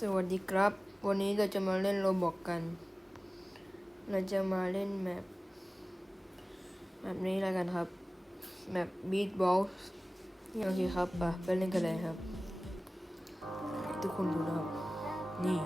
สวัสดีครับ วันนี้เราจะมาเล่นโรบอกกัน เราจะมาเล่นแมปแบบนี้แล้วกันครับ แมป Beatball นี่โอเคครับไปไปเล่นกันเลยครับ ทุกคนดูนะครับ นี่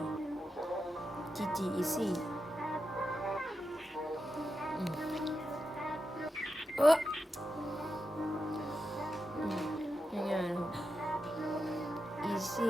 GG Easy อืมเออง่ายๆนะครับ Easy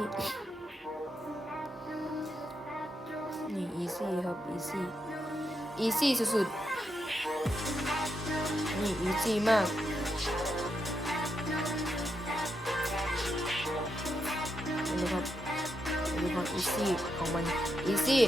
ซี่ครับอีซี่อีซี่สุดๆ นี่อีซี่มากดูครับดูครับอีซี่ของมันอีซี่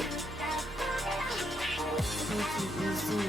อีซี่อีซี่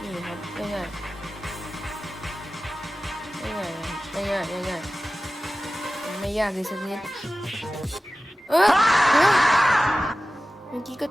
นี่ครับง่ายง่ายง่ายง่ายง่ายไม่ยากเลยสักนิด เออเมื่อกี้ก็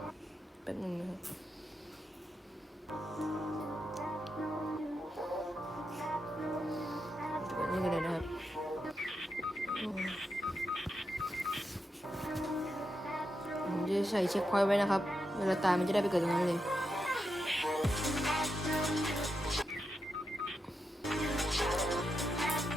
แป๊บนึงนะครับตัวนี้กันเลยนะครับผมจะใส่เช็คพอยต์ไว้นะครับ เวลาตายมันจะได้ไปเกิดตรงนั้นเลย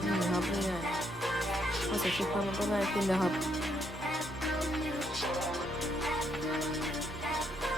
นี่ครับง่ายๆพอใส่เช็คพอยต์มันก็ง่ายขึ้นแล้วครับ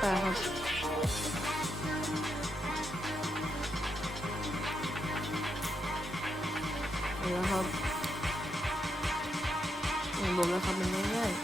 ไปครับเอาแล้วครับอย่างบอกแล้วครับมันง่ายๆ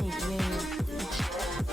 นี่ง่าย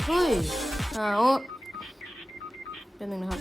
ๆเฮ้ยอ้าว ป็นหนึ่งนะครับ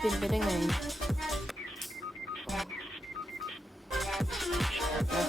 เป็นไปได้ไงนะ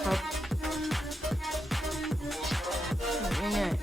ครับง่ายๆ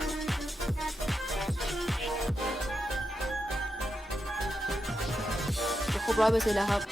จะครบร้อยเปอร์เซ็นต์แล้วครับ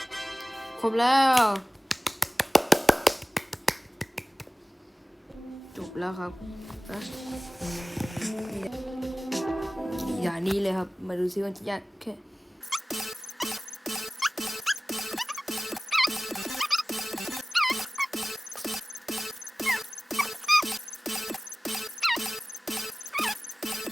ครบแล้ว จบแล้วครับ อย่านี้เลยครับ มาดูซิว่าจะยากแค่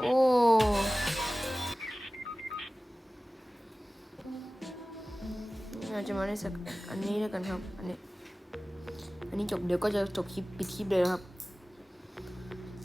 โอ้เราจะมาเล่นสักอันนี้แล้วกันครับ อันนี้ อันนี้จบเดี๋ยวก็จะจบคลิปปิดคลิปเลยนะครับ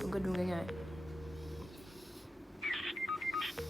มันก็ดูง่ายๆ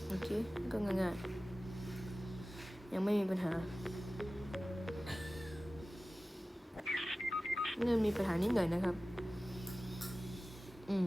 โอเค ก็ง่ายๆ ยังไม่มีปัญหาเริ่มมีปัญหานิดหน่อยนะครับ อืม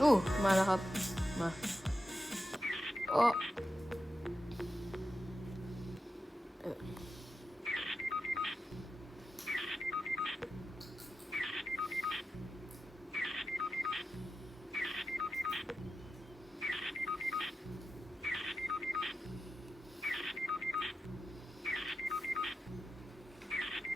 อู้มาแล้วครับ มาโอ้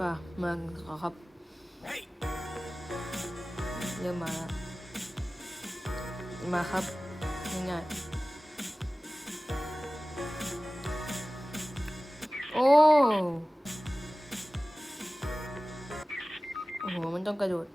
ป่ะมาขอครับ เริ่มมาแล้วมาครับง่ายๆโอ้โอ้โหมันต้องกระโดดน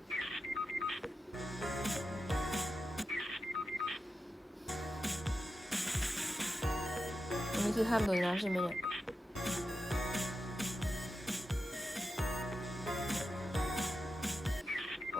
นี้คือห้ามโดนน้ำใช่ไหมเนี่ย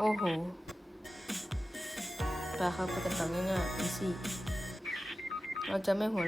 โอ้โหไปครับไปกันต่อง่ายๆอีซี่เราจะไม่หัว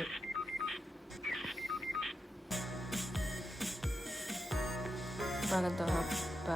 มากันต่อครับไป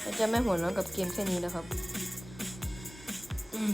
เราจะไม่หัวเราะกับเกมแค่นี้นะครับ อืม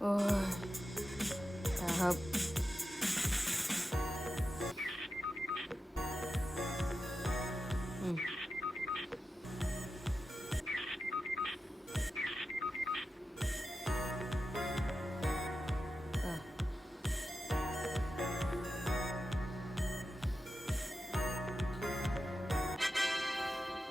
โอ้ยนะครับอืมอะ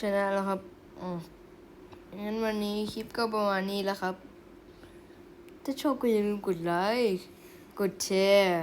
ชนะแล้วครับ อืมงั้นวันนี้คลิปก็ประมาณนี้แล้วครับ ถ้าชอบก็อย่าลืมกดไลค์ กดแชร์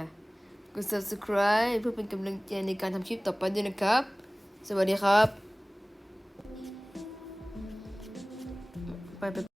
กด subscribe เพื่อเป็นกำลังใจในการทำคลิปต่อไปด้วยนะครับ สวัสดีครับ ไปไป